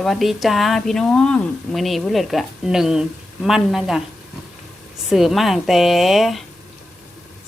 สวัสดีจ้าพี่น้องมือนี้ผู้เลิศก็หนึ่งมั่นนะจ๊ะสื่อมาตั้งแต่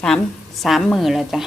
สามสามมือแล้วจ้ะ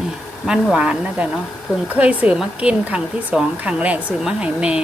นี่มันหวานนะจ๊ะเนาะเพิ่งเคยสื่อมากินครั้งที่สองครั้งแรกสื่อมาให้แม่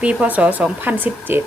ปีพศสองพันสิบเจ็ด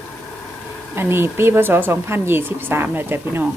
อันนี้ปีพศสองพันยี่สิบสามแล้วจ้ะพี่น้อง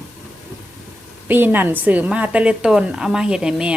ปีนั่นสื่อมาตะเลตนเอามาเฮ็ดให้แม่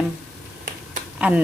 อัน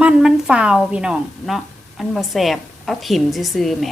มันมันฟาวพี่น้องเนาะ มันบ่แสบเอาถิ่มซื่อๆแหม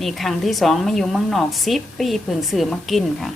นี่ครั้งที่สองมาอยู่เมืองนอกสิบปีเพิ่งซื้อมากินค่ะ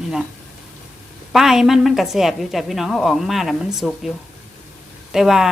นี่แหละป้ายมันมันก็แสบอยู่จ้ะพี่น้องเขาออกมาแล้วมันสุกอยู่ แต่ว่า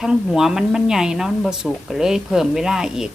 ทั้งหัวมันมันใหญ่เนาะมันบ่สุกก็เลยเพิ่มเวลาอีก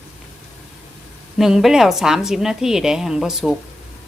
หนึ่งไปแล้วสามสิบนาทีได้แห่งบ่สุก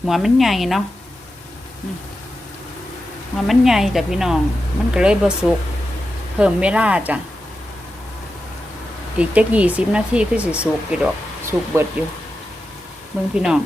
หัวมันใหญ่เนาะอืมหัวมันใหญ่จ้ะพี่น้อง มันก็เลยบ่สุก เพิ่มเวลาจ้ะ อีกจักยี่สิบนาทีคือสิสุกอยู่ดอกสุกเบิดอยู่เบิ่งพี่น้อง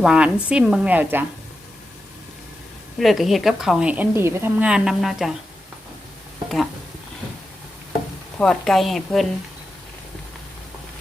หวานซิมเบิ่งแล้วจ้ะเลยก็เฮ็ดกับเขาให้แอนดี้ไปทำงานนำเนาะจ้ะกะทอดไก่ให้เพิ่น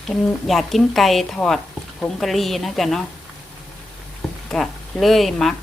เพิ่นอยากกินไก่ทอดผงกะหรี่นะจ้ะเนาะกะเลยมัก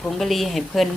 ผงกะหรี่ให้เพิ่น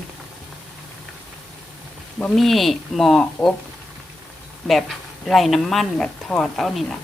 บ่มีหม้ออบ แบบไล่น้ำมันแบบทอดเอานี่ล่ะ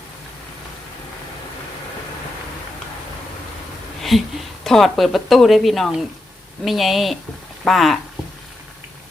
ถอดเปิดประตูได้พี่น้องไม่ไงป้า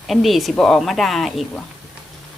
แอนดี้สิบออกมาดาอีกวะ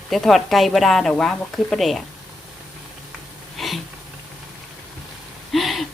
แต่ถอดไก่บดาแต่ว่าบ่คือประเดก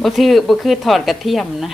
บ่คือบ่คือถอดกระเทียมนะ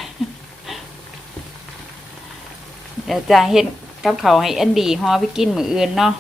เดี๋ยวจะเห็นกับเขาให้แอนดี้ฮอไปกินมืออื่นเนาะ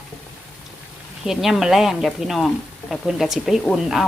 เฮ็ดย่ำมาแรงเดี๋ยวพี่น้อง แต่เพิ่นก็สิไปอุ่นเอา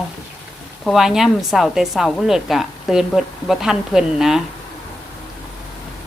เพราะว่าย่ำเสาแต่เสาบ่เลิศกะตื่นเบ่ทันเพิ่นนะ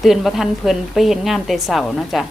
ตื่นบ่ทันเพิ่นไปเฮ็ดงานแต่เสาเนาะจ้ะ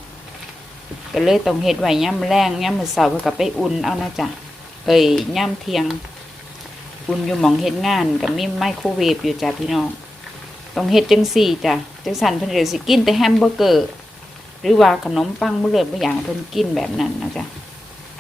ก็เลยต้องเฮ็ดไว้ย่ำแรงย่ำมือเสาเพิ่นก็ไปอุ่นเอานะจ้ะเอ้ยย่ำเทียง อุ่นอยู่หมองเฮ็ดงานก็มีไมโครเวฟอยู่จ้ะพี่น้องต้องเฮ็ดจังซี่จ้ะจังซั่นเพิ่นก็สิกินแต่แฮมเบอร์เกอร์ หรือว่าขนมปังบ่เลิศบ่อย่างเพิ่นกินแบบนั้นนะจ้ะ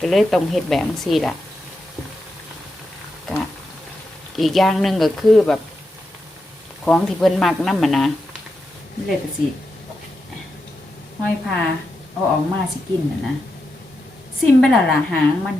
ก็เลยต้องเฮ็ดแบบสี่ละก็อีกอย่างหนึ่งก็คือแบบ ของที่เพิ่นมักน้ำมันนะนี่เลยก็สิห้อยพาเอาออกมาสิกินน่ะนะซิมไปละละหางมัน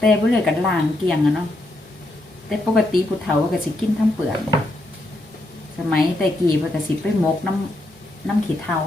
แต่บ่เลยกันล่างเกลียงอะเนาะแต่ปกติผู้เฒ่าก็สิกินทั้งเปลือกสมัยแต่กี้เพิ่นก็สิไปหมกน้ำน้ำขี้เถ้า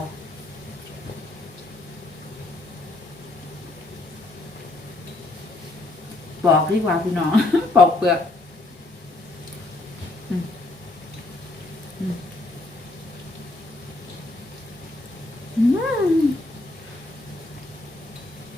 ปอกดีกว่าพี่น้อง ปอกเปลือก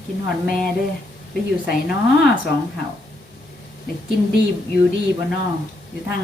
กินหอนแม่เด้ ไปอยู่ใส่นอสองเถ่าเด็กกินดีอยู่ดีบ่นออยู่ทาง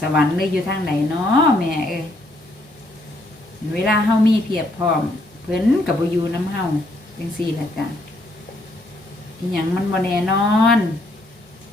สวรรค์หรืออยู่ทางไหนนอแม่เอ้ยเวลาเฮามีเพียบพร้อม เพิ่นกับบ่อยู่น้ำเฮาจังซี่หละจ้ะ อีหยังมันบ่แน่นอน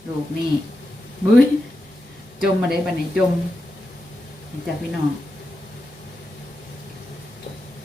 ลูกนี่บุ้ยจมมาได้บัดนี้จมจ้ะพี่น้อง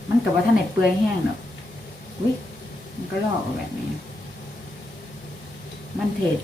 มันกับว่าท่านไหนเปื่อยแห้งเนาะอุ้ยมันก็ลอกออกแบบนี้ มันเผ็ด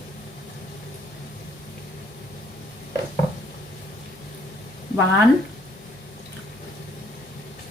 หวาน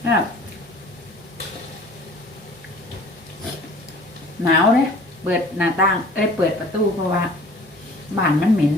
แบบหนาวเลย เปิดหน้าต่าง เอ้ยเปิดประตูเพราะว่าบ้านมันเหม็น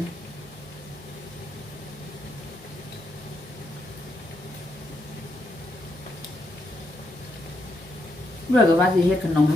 เลือกว่าสิเฮ็ดขนม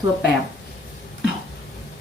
ทั่วแปบ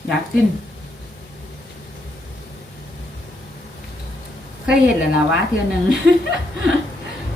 อยากกิน เคยเห็นแล้วนะว่าเที่ยนึง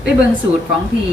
ไปเบิ่งสูตรของพี่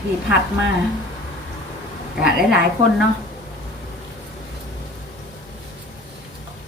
พี่พัดมากะหลายๆคนเนาะ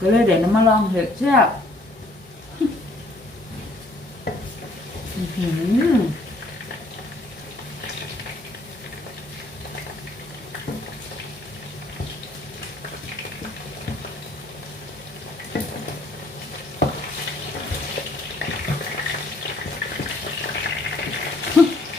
ก็เลยเดี๋ยวมาลองเห็ดเชือกอื้อหือ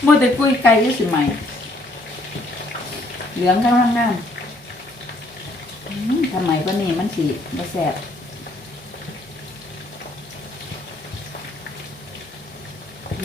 มัวแต่กุ้ยไก่ยุ่สิใหม่เหลืองกำลังงามอืม ทำไมวันนี้มันสีมาแสบ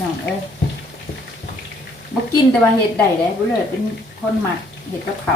น้องเอ้ยบ่กินแต่ว่าเห็ดได้เลยผู้เลยเป็นคนหมักเห็ดกับเขา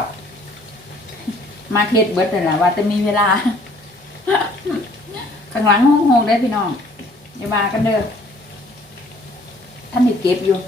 มาเห็ดเบิดแต่ละว่าแต่มีเวลา ข้างหลังห้องหงได้พี่น้องอย่ามากันเด้อท่านเห็ดเก็บอยู่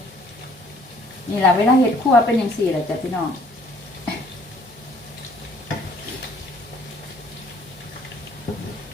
นี่แหละเวลาเห็ดคั่วเป็นอย่างสี่แหละจ้ะพี่น้อง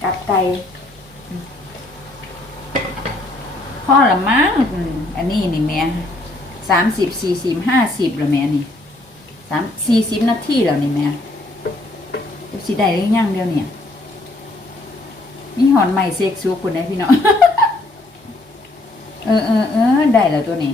กับ ไก่อืมพ่อละมั้งอันนี้นี่แม่สามสิบสี่สิบห้าสิบล้วแม่นี่สามสี่สิบนาทีแล้วนี่แม่จะสิได้หรือยังเดียวเนี่ย มีหอนใหม่เซ็กซูคุณได้พี่น้องเออเออเออได้แล้วตัวนี้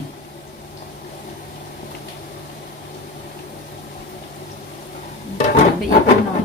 ไปอีกนิดหน่อย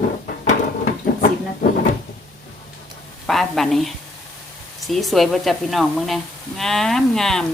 จักสิบนาที ปาดบานี้ สีสวยประจับพี่น้องมึงนี่ยงามงาม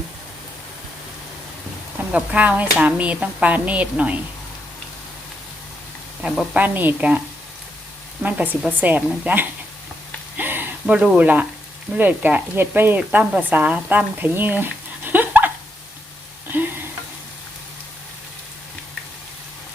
ทำกับข้าวให้สามีต้องปาเนตหน่อยถ้าบ่ป้าเนตกะ มันกะสิบ่แสบนะจ๊ะบ่รู้ละมันเลยกะเฮ็ดไปตามภาษาตามขยือ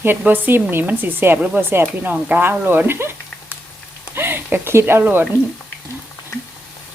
เฮ็ดบ่ซิมนี่มันสิแสบหรือบ่แสบพี่น้องกะเอาหลดก็คิดเอาหลด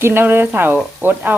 กินเอาเลยเถ่าอดเอา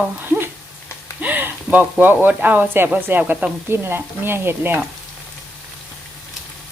บอกผัวอดเอาแสบบ่แสบก็ต้องกินแหละเมียเฮ็ดแล้ว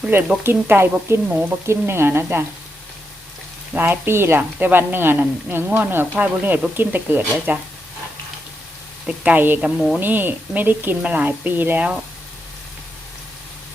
เลือดบ่กินไก่บ่กินหมูบ่กินเนื้อนะจ๊ะหลายปีแล้วแต่วันเนื้อนั่นเนื้อง้อเนื้อควายบ่เลือดบ่กินแต่เกิดแล้วจ้ะแต่ไก่กับหมูนี่ไม่ได้กินมาหลายปีแล้ว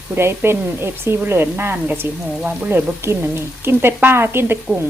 ผู้ใดเป็นเอฟซีบุเหลินน่านกับสิโหว่าบุเหลินบ่กินอันนี้ กินแต่ปลากินแต่กุ้ง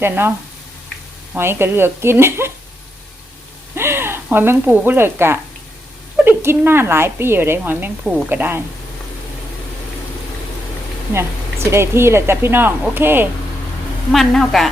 แต่เนาะ หอยก็เลือกกิน หอยแมงผูบุเลินกะบ่ได้กินนานหลายปีอยู่ได้หอยแมงผูก็ได้ เนี่ยสิได้ที่แหละจ้ะพี่น้อง โอเค มันเท่ากะ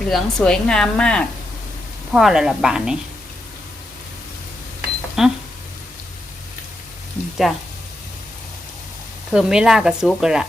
เหลืองสวยงามมาก พ่อละละบาทนี่อะจ้ะเพิ่มเวลากับสุกกันละ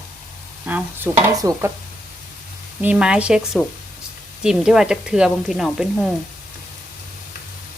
เอาสุกไม่สุกก็มีไม้เช็คสุก จิ้มที่ว่าจะเทือบางพี่น้องเป็นหู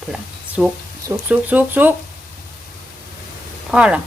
พุ่ละสุกสุกสุกสุกสุกพ่อละ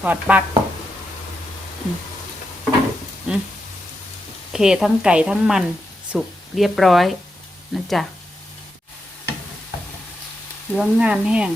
ถอดปักเคทั้งไก่ทั้งมันสุกเรียบร้อยนะจ๊ะเหลืองงามแห้ง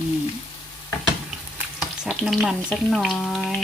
นี่ซับน้ำมันสักหน่อย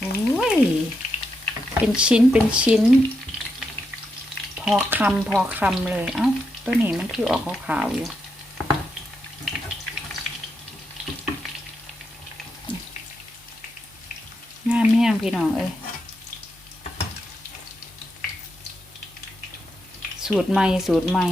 โอ้ย เป็นชิ้นเป็นชิ้น พอคำพอคำเลย เอ้า ตัวนี้มันคือออกขาวๆอยู่งามแห้งพี่น้องเอ้ยสูตรใหม่สูตรใหม่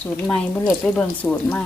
สูตรใหม่บุเลยไปเบิงสูตรมา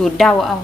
สูตรเดาเอา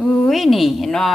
อุ้ยนี่เห็นบ่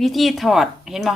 วิธีถอดเห็นบ่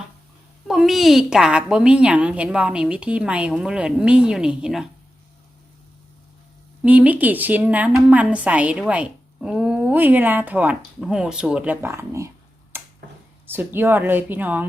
บ่มีกากบ่มีหยังเห็นบ่นี่วิธีใหม่ของบุเลยมีอยู่นี่เห็นบ่มีไม่กี่ชิ้นนะ น้ำมันใสด้วยอุ้ยเวลาถอดหูสูตรละบาทเนี่ยสุดยอดเลยพี่น้อง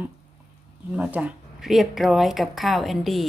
เห็นมาจ้ะเรียบร้อยกับข้าวแอนดี้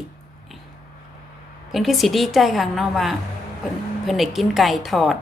เพิ่นคือสิดีใจข้างนอกว่าเพิ่นเพิ่นได้กินไก่ทอด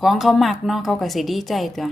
ของเขามักเนาะเขาก็สิดีใจตัว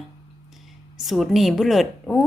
สูตรนี่บุเลิศโอ้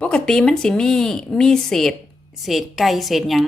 ปกติมันสิมีมีเศษ เศษไก่เศษหยัง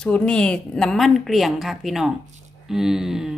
สูตรนี่น้ำมันเกลี่ยงค่ะพี่น้อง อืม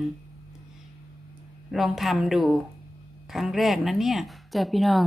ลองทำดู ครั้งแรกนะเนี่ยจ้ะพี่น้อง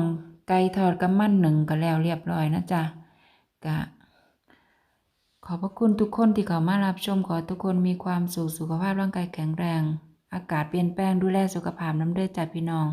ไก่ทอดกับมันหนึ่งก็แล้วเรียบร้อยนะจ๊ะกะ ขอบพระคุณทุกคนที่เข้ามารับชมขอทุกคนมีความสุขสุขภาพร่างกายแข็งแรง อากาศเปลี่ยนแปลงดูแลสุขภาพน้ำเดือจ้ะพี่น้อง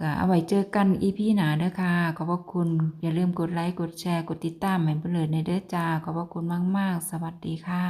ก็เอาไว้เจอกันอีพีหนาเด้อค่ะ ขอบพระคุณอย่าลืมกดไลค์กดแชร์กดติดตามให้เพื่อนเลยในเด้อจ้าขอบพระคุณมาก ๆ สวัสดีค่ะ